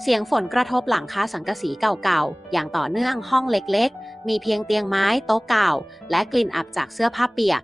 เสียงฝนกระทบหลังคาสังกะสีเก่าๆ อย่างต่อเนื่องห้องเล็กๆ มีเพียงเตียงไม้โต๊ะเก่า และกลิ่นอับจากเสื้อผ้าเปียก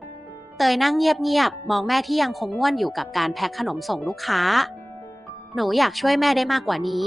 เตยนั่งเงียบๆ มองแม่ที่ยังคงง่วนอยู่กับการแพ็คขนมส่งลูกค้า หนูอยากช่วยแม่ได้มากกว่านี้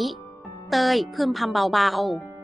เตยพึมพำเบา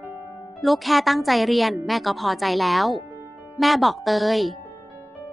ๆ ลูกแค่ตั้งใจเรียนแม่ก็พอใจแล้ว แม่บอกเตย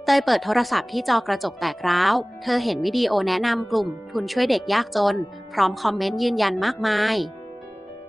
เตยเปิดโทรศัพท์ที่จอกระจกแตกร้าว เธอเห็นวิดีโอแนะนำกลุ่มทุนช่วยเด็กยากจน พร้อมคอมเมนต์ยืนยันมากมาย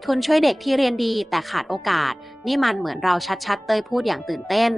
ทุนช่วยเด็กที่เรียนดีแต่ขาดโอกาส นี่มันเหมือนเราชัดๆ เตยพูดอย่างตื่นเต้น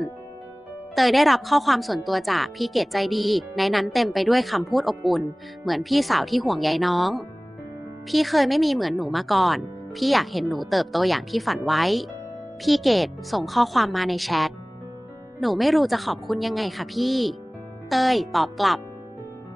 เตยได้รับข้อความส่วนตัวจากพี่เกดใจดี ในนั้นเต็มไปด้วยคำพูดอบอุ่น เหมือนพี่สาวที่ห่วงใยน้อง พี่เคยไม่มีเหมือนหนูมาก่อน พี่อยากเห็นหนูเติบโตอย่างที่ฝันไว้ พี่เกดส่งข้อความมาในแชท หนูไม่รู้จะขอบคุณยังไงค่ะพี่ เตยตอบกลับ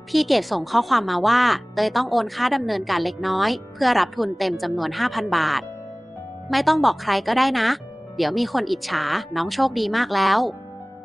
พี่เกดส่งข้อความมาว่าเตยต้องโอนค่าดำเนินการเล็กน้อย เพื่อรับทุนเต็มจำนวน 5,000 บาท ไม่ต้องบอกใครก็ได้นะ เดี๋ยวมีคนอิจฉาน้องโชคดีมากแล้ว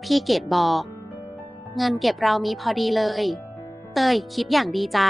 พี่เกดบอก เงินเก็บเรามีพอดีเลย เตยคิดอย่างดีใจ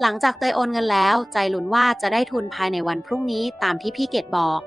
หลังจากเตยโอนเงินแล้ว ใจลุ้นว่าจะได้ทุนภายในวันพรุ่งนี้ตามที่พี่เกดบอก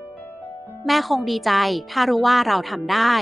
แม่คงดีใจ ถ้ารู้ว่าเราทำได้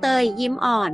เตยยิ้มอ่อน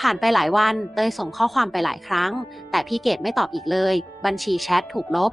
ผ่านไปหลายวันเตยส่งข้อความไปหลายครั้ง แต่พี่เกดไม่ตอบอีกเลย บัญชีแชทถูกลบ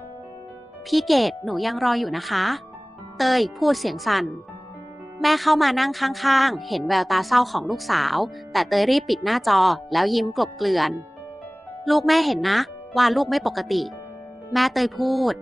พี่เกดหนูยังรออยู่นะคะ เตยพูดเสียงสั่น แม่เข้ามานั่งข้างๆ เห็นแววตาเศร้าของลูกสาว แต่เตยรีบปิดหน้าจอแล้วยิ้มกลบเกลื่อน ลูกแม่เห็นนะ ว่าลูกไม่ปกติ แม่เตยพูด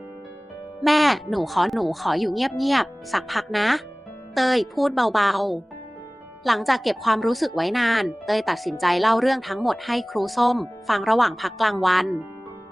แม่หนูขอหนูขออยู่เงียบๆสักพักนะ เตยพูดเบาๆ หลังจากเก็บความรู้สึกไว้นาน เตยตัดสินใจเล่าเรื่องทั้งหมดให้ครูส้ม ฟังระหว่างพักกลางวัน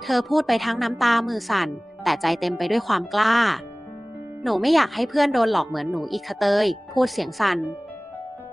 เธอพูดไปทั้งน้ำตามือสั่น แต่ใจเต็มไปด้วยความกล้า หนูไม่อยากให้เพื่อนโดนหลอกเหมือนหนูอีกค่ะเตย พูดเสียงสั่น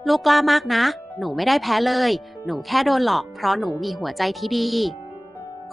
ลูกกล้ามากนะ หนูไม่ได้แพ้เลย หนูแค่โดนหลอก เพราะหนูมีหัวใจที่ดี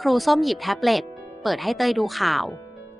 ครูส้มหยิบแท็บเล็ต เปิดให้เตยดูข่าว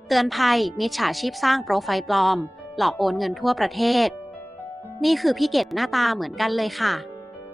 เตือนภัยมิจฉาชีพสร้างโปรไฟล์ปลอม หลอกโอนเงินทั่วประเทศ นี่คือพี่เกดหน้าตาเหมือนกันเลยค่ะ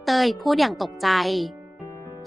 เตยพูดอย่างตกใจ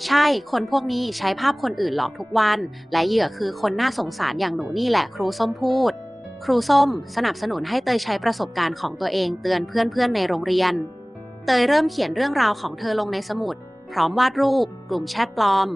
ใช่ คนพวกนี้ใช้ภาพคนอื่นหลอกทุกวัน และเหยื่อคือคนน่าสงสารอย่างหนูนี่แหละครูส้มพูด ครูส้มสนับสนุนให้เตยใช้ประสบการณ์ของตัวเองเตือนเพื่อนๆในโรงเรียน เตยเริ่มเขียนเรื่องราวของเธอลงในสมุด พร้อมวาดรูป กลุ่มแชทปลอม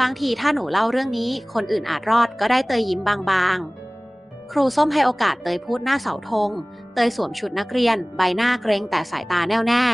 บางทีถ้าหนูเล่าเรื่องนี้ คนอื่นอาจรอดก็ได้เตยยิ้มบางๆ ครูส้มให้โอกาสเตยพูดหน้าเสาธง เตยสวมชุดนักเรียน ใบหน้าเกรงแต่สายตาแน่วแน่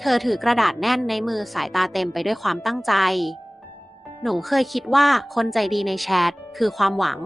เธอถือกระดาษแน่นในมือสายตาเต็มไปด้วยความตั้งใจ หนูเคยคิดว่าคนใจดีในแชทคือความหวัง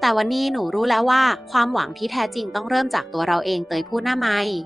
แต่วันนี้หนูรู้แล้วว่าความหวังที่แท้จริงต้องเริ่มจากตัวเราเองเตยพูดหน้าไมค์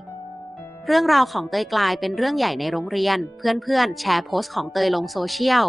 เรื่องราวของเตยกลายเป็นเรื่องใหญ่ในโรงเรียน เพื่อนๆ แชร์โพสต์ของเตยลงโซเชียล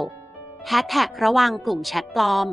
แฮชแท็กระวังกลุ่มแชทปลอม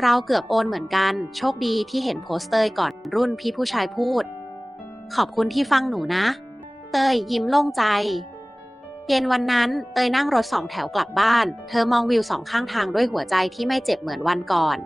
เราเกือบโอนเหมือนกัน โชคดีที่เห็นโพสต์เตยก่อนรุ่นพี่ผู้ชายพูด ขอบคุณที่ฟังหนูนะ เตยยิ้มโล่งใจ เย็นวันนั้นเตยนั่งรถสองแถวกลับบ้าน เธอมองวิวสองข้างทางด้วยหัวใจที่ไม่เจ็บเหมือนวันก่อน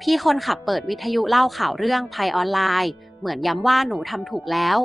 พี่คนขับเปิดวิทยุเล่าข่าวเรื่องภัยออนไลน์ เหมือนย้ำว่าหนูทำถูกแล้ว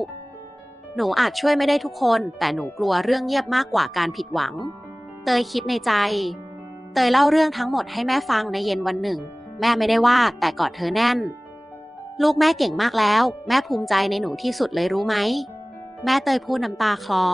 หนูอาจช่วยไม่ได้ทุกคน แต่หนูกลัวเรื่องเงียบมากกว่าการผิดหวัง เตยคิดในใจ เตยเล่าเรื่องทั้งหมดให้แม่ฟังในเย็นวันหนึ่ง แม่ไม่ได้ว่าแต่กอดเธอแน่น ลูกแม่เก่งมากแล้ว แม่ภูมิใจในหนูที่สุดเลยรู้ไหม แม่เตยพูดน้ำตาคลอ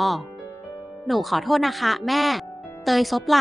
หนูขอโทษนะคะ แม่ เตยซบไหล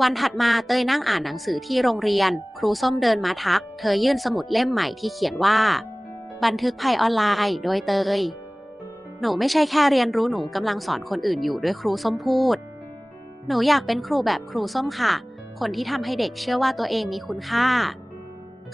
วันถัดมาเตยนั่งอ่านหนังสือที่โรงเรียน ครูส้มเดินมาทัก เธอยื่นสมุดเล่มใหม่ที่เขียนว่า บันทึกภัยออนไลน์ โดยเตย หนูไม่ใช่แค่เรียนรู้หนูกำลังสอนคนอื่นอยู่ด้วยครูส้มพูด หนูอยากเป็นครูแบบครูส้มค่ะ คนที่ทำให้เด็กเชื่อว่าตัวเองมีคุณค่า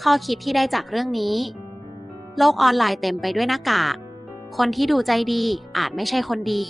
ข้อคิดที่ได้จากเรื่องนี้ โลกออนไลน์เต็มไปด้วยหน้ากาก คนที่ดูใจดีอาจไม่ใช่คนดี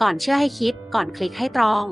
ก่อนเชื่อให้คิด ก่อนคลิกให้ตรอง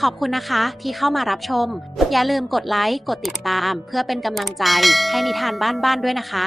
ขอบคุณนะคะที่เข้ามารับชม อย่าลืมกดไลค์ กดติดตาม เพื่อเป็นกำลังใจให้นิทานบ้านๆด้วยนะคะ